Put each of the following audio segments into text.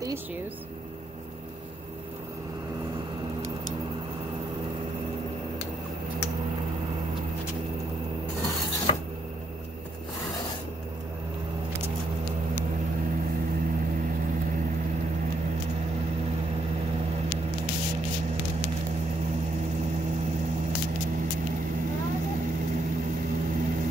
these shoes.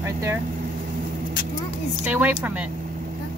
Right there. Stay away from it.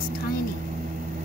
That's tiny.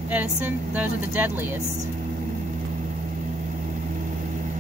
Edison, those are the deadliest. You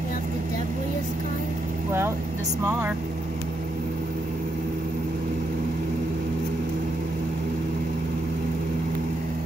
have the deadliest kind. Well, the smaller.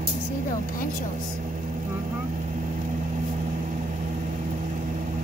You see those pencils. Mm-hmm.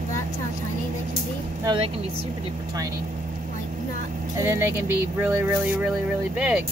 That's how tiny they can be. No, they can be super duper tiny. Like not. And then they can be really, really, really, really big.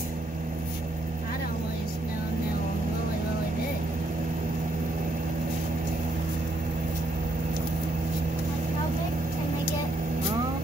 I don't always know they're really, really big. Like how big can they get? Mm.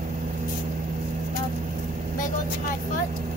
My foot.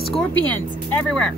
Scorpions everywhere.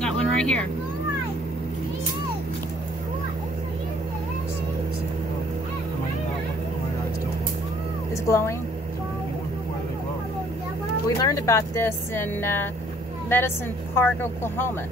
Got one right here. It's glowing. We learned about this in uh, Medicine Park, Oklahoma.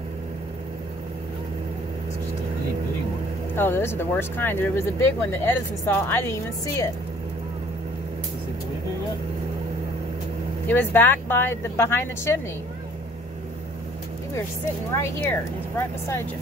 Oh, those are the worst kind. There was a big one that Edison saw. I didn't even see it. It was back by the behind the chimney. We were sitting right here. He's right beside you.